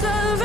discover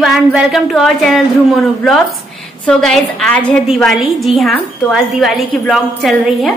everyone welcome to our channel Dhruv Monu blogs so guys आज है दिवाली। जी हाँ तो आज दिवाली की ब्लॉग चल रही है।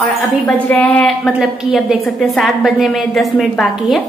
और अभी बज रहे हैं मतलब कि अब देख सकते हैं, सात बजने में दस मिनट बाकी है।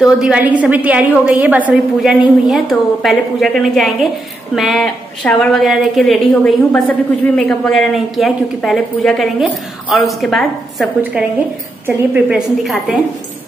तो दिवाली की सभी तैयारी हो गई है, बस अभी पूजा नहीं हुई है। तो पहले पूजा करने जाएँगे। मैं शावर वगैरह लेके रेडी हो गई हूँ। बस अभी कुछ भी मेकअप वगैरह नहीं किया है, क्योंकि पहले पूजा करेंगे और उसके बाद सब कुछ करेंगे। चलिए प्रिपरेशन दिखाते हैं।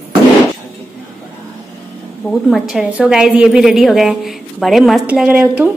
बहुत मच्छर है। सो so गाइज़ ये भी रेडी हो गए हैं। बड़े मस्त लग रहे हो तुम।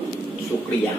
शुक्रिया।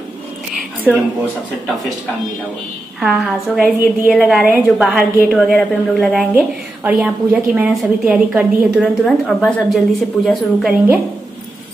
So- सबसे टफेस्ट काम मिला हुआ हाँ हाँ। सो गाइज़ ये दिए लगा रहे हैं जो बाहर गेट वगैरह पे हम लोग लगाएँगे। और यहाँ पूजा की मैंने सभी तैयारी कर दी है तुरंत तुरंत और बस अब जल्दी से पूजा शुरू करेंगे।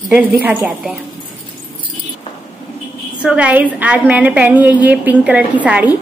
ड्रेस दिखा के आते हैं। सो so गाइज़ आज मैंने पहनी है ये पिंक कलर की साड़ी।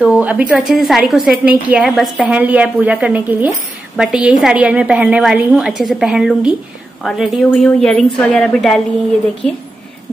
तो अभी तो अच्छे से साड़ी को सेट नहीं किया है। बस पहन लिया है पूजा करने के लिए। बट यही साड़ी आज मैं पहनने वाली हूँ। अच्छे से पहन लूँगी। और रेडी हो गई हूँ इयर वगैरह भी डाल ली है, ये देखिए।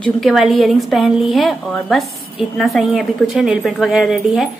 झुमके वाली इयरिंग्स पहन ली है और बस इतना सही है, अभी कुछ है नेल पेंट वगैरह रेडी है।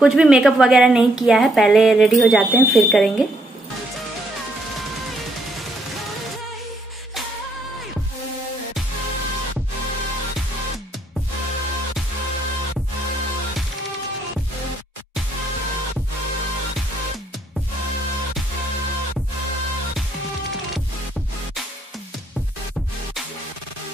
कुछ भी मेकअप वगैरह नहीं किया है, पहले रेडी हो जाते हैं, फिर करेंगे।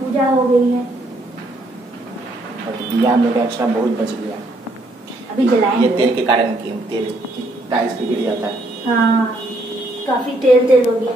पूजा हो गई है। और दिया मेरा एक्स्ट्रा बहुत बच गया। अभी जलाएँगे। ये तेल के कारण कि हम तेल टाइल्स पे गिर जाता है। हाँ काफ़ी तेल तेल हो गया।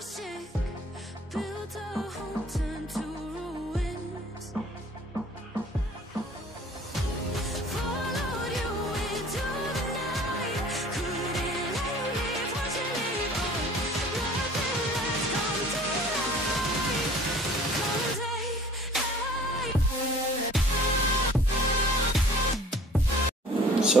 सो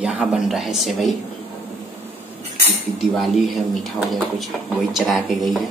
यहाँ बन रहा है सेवई। क्योंकि दिवाली है मीठा हो जाए कुछ वही चला के गई है।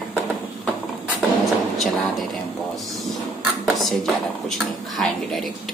बस हम चला दे रहे हैं बॉस। इससे ज़्यादा कुछ नहीं खाएँगे डायरेक्ट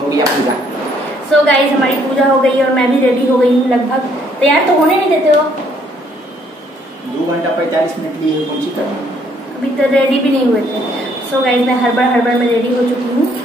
हो गया पूजा? सो so गाइज़ हमारी पूजा हो गई और मैं भी रेडी हो गई हूँ लगभग। तैयार तो होने नहीं देते हो? दो घंटा पैंतालीस मिनट लिए कौन सी अभी तो रेडी भी नहीं हुए थे। सो so गाइज़ मैं हड़बड़ हड़बड़ में रेडी हो चुकी हूँ।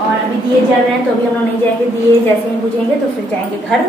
और अभी दिए जल रहे हैं तो अभी हम लोग नहीं जाएँगे दिए जैसे ही बुझेंगे तो फिर जाएँगे घर।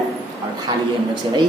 और खा लिए हम लोग सेवई।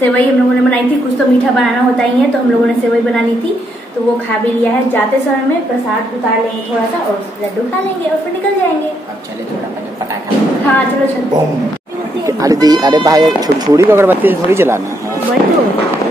सेवई हम लोगों ने बनाई थी कुछ तो मीठा बनाना होता ही है तो हम लोगों ने सेवई बना ली थी तो वो खा भी लिया है। जाते समय में प्रसाद उतार लेंगे थोड़ा सा और लड्डू खा लेंगे और फिर निकल जाएँगे। अब चले थोड़ा पटाखा। हाँ चलो चलो। अरे दी अरे भाई छु- छुरी को अगरबत्ती थोड़ी जलाना। है वही तो।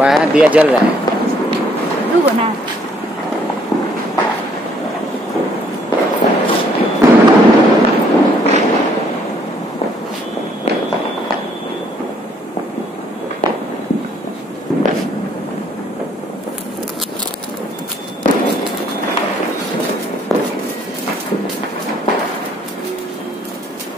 वह दिया जल रहा है। रुको ना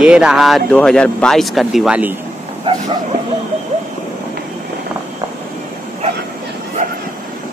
ये रहा 2022 का दिवाली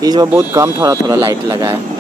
इस बार बहुत कम थोड़ा थोड़ा लाइट लगा है।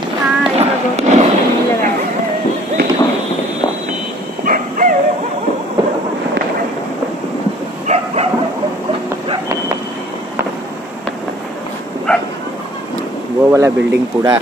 वो वाला बिल्डिंग पूरा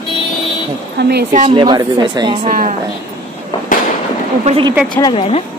हमेशा पिछले बार भी वैसा ही सजता है, है। ऊपर से कितना अच्छा लग रहा है ना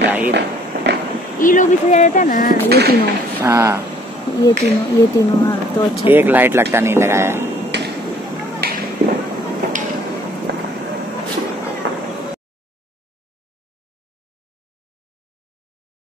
ज़ाहिर। ये लोग भी है ना ये तीनों। हाँ। ये तीनों ये तीनों हाँ तो अच्छा। एक लाइट लगता नहीं लगाया है।